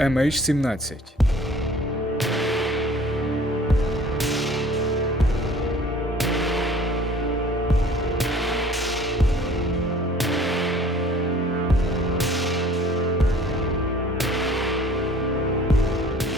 MH17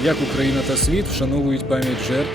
Як Україна та світ вшановують пам'ять жертв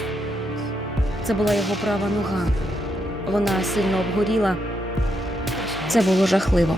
Це була його права нога. Вона сильно обгоріла. Це було жахливо.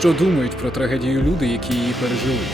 Що думають про трагедію люди, які її пережили?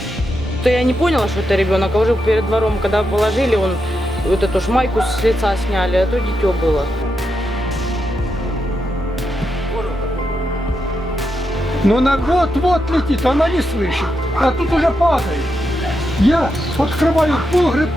То я не поняла, что это ребенок, а уже перед двором, когда положили, он вот эту ж майку с лица сняли, а то дитё было. Но она вот-вот летит, она не слышит. А тут уже падает. Я открываю погреб,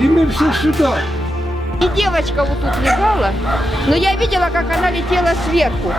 и мы все сюда. И девочка вот тут лежала, но я видела, как она летела сверху.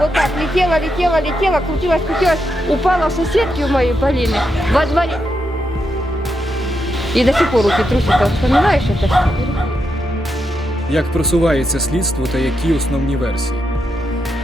Вот так летела, летела, летела, крутилась, крутилась, упала в соседки у моей Полины во дворе. И до сих пор руки трусятся. Вспоминаешь это? всё? Як просувається слідство та які основні версії?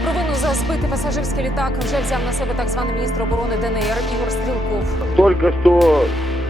Провину за збитий пасажирський літак вже взяв на себе так званий міністр оборони ДНР Ігор Стрілков. Только что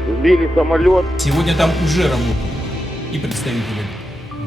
сбили самолет. Сегодня там уже работают и представители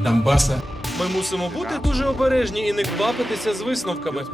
Донбасса, Ми мусимо бути дуже обережні і не квапитися з висновками.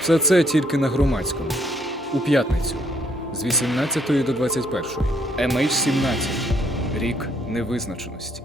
Все це тільки на громадському. У п'ятницю з 18 до 21. MH17. Рік невизначеності.